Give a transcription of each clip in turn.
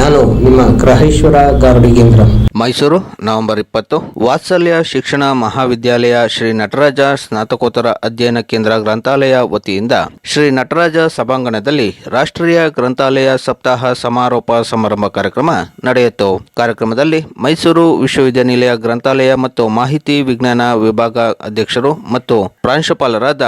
ನಾನು ನಿಮ್ಮ ಗ್ರಹೇಶ್ವರ ಗಾರ್ಡಿಗೇಂದ್ರ ಮೈಸೂರು, ನವೆಂಬರ್ ಇಪ್ಪತ್ತು, ವಾತ್ಸಲ್ಯ ಶಿಕ್ಷಣ ಮಹಾವಿದ್ಯಾಲಯ ಶ್ರೀ ನಟರಾಜ ಸ್ನಾತಕೋತ್ತರ ಅಧ್ಯಯನ ಕೇಂದ್ರ ಗ್ರಂಥಾಲಯ ವತಿಯಿಂದ ಶ್ರೀ ನಟರಾಜ ಸಭಾಂಗಣದಲ್ಲಿ ರಾಷ್ಟ್ರೀಯ ಗ್ರಂಥಾಲಯ ಸಪ್ತಾಹ ಸಮಾರೋಪ ಸಮಾರಂಭ ಕಾರ್ಯಕ್ರಮ ನಡೆಯಿತು. ಕಾರ್ಯಕ್ರಮದಲ್ಲಿ ಮೈಸೂರು ವಿಶ್ವವಿದ್ಯಾನಿಲಯ ಗ್ರಂಥಾಲಯ ಮತ್ತು ಮಾಹಿತಿ ವಿಜ್ಞಾನ ವಿಭಾಗ ಅಧ್ಯಕ್ಷರು ಮತ್ತು ಪ್ರಾಂಶುಪಾಲರಾದ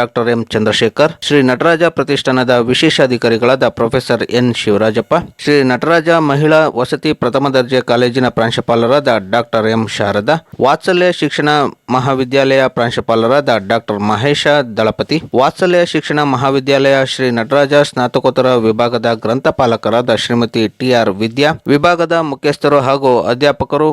ಡಾಕ್ಟರ್ ಎಂ ಚಂದ್ರಶೇಖರ್, ಶ್ರೀ ನಟರಾಜ ಪ್ರತಿಷ್ಠಾನದ ವಿಶೇಷಾಧಿಕಾರಿಗಳಾದ ಪ್ರೊಫೆಸರ್ ಎನ್ ಶಿವರಾಜಪ್ಪ, ಶ್ರೀ ನಟರಾಜ ಮಹಿಳಾ ವಸತಿ ಪ್ರಥಮ ದರ್ಜೆ ಕಾಲೇಜಿನ ಪ್ರಾಂಶುಪಾಲರಾದ ಡಾಕ್ಟರ್ ಎಂ ಶಾರದಾ, ವಾತ್ಸಲ್ಯ ಶಿಕ್ಷಣ ಮಹಾವಿದ್ಯಾಲಯ ಪ್ರಾಂಶುಪಾಲರಾದ ಡಾಕ್ಟರ್ ಮಹೇಶ ದಳಪತಿ, ವಾತ್ಸಲ್ಯ ಶಿಕ್ಷಣ ಮಹಾವಿದ್ಯಾಲಯ ಶ್ರೀ ನಟರಾಜ ಸ್ನಾತಕೋತ್ತರ ವಿಭಾಗದ ಗ್ರಂಥಪಾಲಕರಾದ ಶ್ರೀಮತಿ ಟಿಆರ್ ವಿದ್ಯಾ, ವಿಭಾಗದ ಮುಖ್ಯಸ್ಥರು ಹಾಗೂ ಅಧ್ಯಾಪಕರು,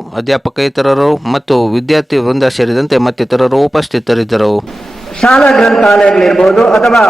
ಅಧ್ಯಾಪಕೇತರರು ಮತ್ತು ವಿದ್ಯಾರ್ಥಿ ವೃಂದ ಸೇರಿದಂತೆ ಮತ್ತಿತರರು ಉಪಸ್ಥಿತರಿದ್ದರು. ಶಾಲಾ ಗ್ರಂಥಾಲಯಗಳಿರ್ಬೋದು ಅಥವಾ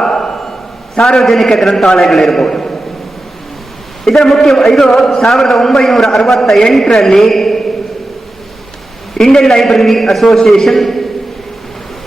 ಸಾರ್ವಜನಿಕ ಗ್ರಂಥಾಲಯಗಳಿರ್ಬೋದು. ಇದರ ಮುಖ್ಯ ಇದು ಸಾವಿರದ ಒಂಬೈನೂರ ಅರವತ್ತ ಎಂಟರಲ್ಲಿ ಇಂಡಿಯನ್ ಲೈಬ್ರರಿ ಅಸೋಸಿಯೇಷನ್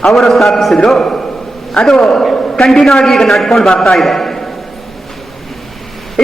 ಅವರು ಸ್ಥಾಪಿಸಿದ್ರು. ಅದು ಕಂಟಿನ್ಯೂ ಆಗಿ ಈಗ ನಡ್ಕೊಂಡು ಬರ್ತಾ ಇದೆ.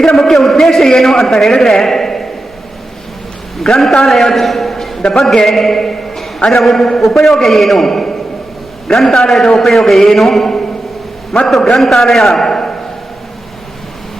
ಇದರ ಮುಖ್ಯ ಉದ್ದೇಶ ಏನು ಅಂತ ಹೇಳಿದ್ರೆ, ಗ್ರಂಥಾಲಯದ ಬಗ್ಗೆ ಅದರ ಉಪಯೋಗ ಏನು? ಗ್ರಂಥಾಲಯದ ಉಪಯೋಗ ಏನು? ಮತ್ತು ಗ್ರಂಥಾಲಯ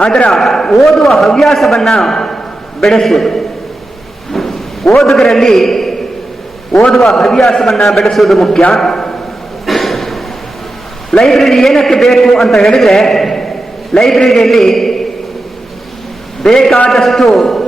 ಅದರ ಓದುವ ಹವ್ಯಾಸವನ್ನ ಬೆಳೆಸುವುದು ಓದುಗರಲ್ಲಿ ಓದುವ ಹವ್ಯಾಸವನ್ನ ಬೆಳೆಸುವುದು ಮುಖ್ಯ. ಲೈಬ್ರರಿ ಏನಕ್ಕೆ ಬೇಕು ಅಂತ ಹೇಳಿದ್ರೆ, ಲೈಬ್ರರಿಯಲ್ಲಿ ಬೇಕಾದಷ್ಟು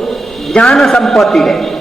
ಜ್ಞಾನ ಸಂಪತ್ತಿದೆ.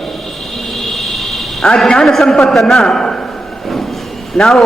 ಆ ಜ್ಞಾನ ಸಂಪತ್ತನ್ನ ನಾವು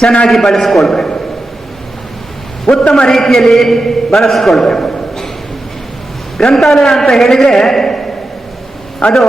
ಚೆನ್ನಾಗಿ ಬಳಸ್ಕೊಳ್ಬೇಕು. ಉತ್ತಮ ರೀತಿಯಲ್ಲಿ ಬಳಸ್ಕೊಳ್ಬೇಕು ಗ್ರಂಥಾಲಯ ಅಂತ ಹೇಳಿದ್ರೆ ಅದು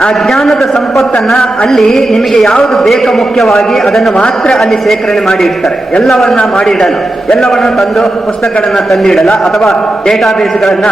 ಆ ಜ್ಞಾನದ ಸಂಪತ್ತನ್ನ ಅಲ್ಲಿ ನಿಮಗೆ ಯಾವುದು ಬೇಕು ಮುಖ್ಯವಾಗಿ ಅದನ್ನು ಮಾತ್ರ ಅಲ್ಲಿ ಶೇಖರಣೆ ಮಾಡಿ ಇಡ್ತಾರೆ ಎಲ್ಲವನ್ನ ಮಾಡಿ ಇಡಲ್ಲ ಎಲ್ಲವನ್ನ ತಂದು ಪುಸ್ತಕಗಳನ್ನ ತಂದಿಡಲ್ಲ ಅಥವಾ ಡೇಟಾಬೇಸ್ಗಳನ್ನ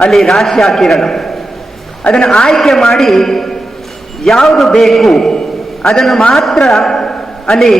ಅಲ್ಲಿ ರಾಶಿ ಹಾಕಿರಲ್ಲ. ಅದನ್ನು ಆಯ್ಕೆ ಮಾಡಿ ಯಾವುದು ಬೇಕು ಅದನ್ನು ಮಾತ್ರ ಅಲ್ಲಿ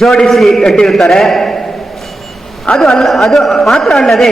ಜೋಡಿಸಿ ಇಟ್ಟಿರ್ತಾರೆ ಅದು ಅಲ್ಲ, ಅದು ಮಾತ್ರ ಅಲ್ಲದೆ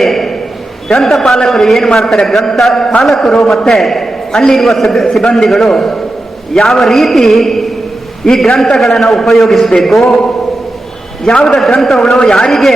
ಗ್ರಂಥಪಾಲಕರು ಏನು ಮಾಡ್ತಾರೆ? ಗ್ರಂಥ ಪಾಲಕರು ಮತ್ತೆ ಅಲ್ಲಿರುವ ಸಿಬ್- ಸಿಬ್ಬಂದಿಗಳು ಯಾವ ರೀತಿ ಈ ಗ್ರಂಥಗಳನ್ನು ಉಪಯೋಗಿಸಬೇಕು? ಯಾವುದ ಗ್ರಂಥಗಳು ಯಾರಿಗೆ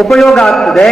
ಉಪಯೋಗ ಆಗ್ತದೆ?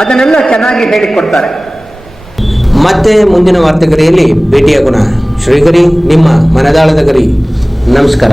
ಅದನ್ನೆಲ್ಲ ಚೆನ್ನಾಗಿ ಹೇಳಿಕೊಡ್ತಾರೆ. ಮತ್ತೆ ಮುಂದಿನ ವಾರ್ತೆಗರಿಯಲ್ಲಿ ಭೇಟಿಯಾಗೋಣ. ಶ್ರೀಗರಿ, ನಿಮ್ಮ ಮನದಾಳದ ಗರಿ. ನಮಸ್ಕಾರ.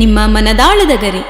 ನಿಮ್ಮ ಮನದಾಳದ ಗರಿ.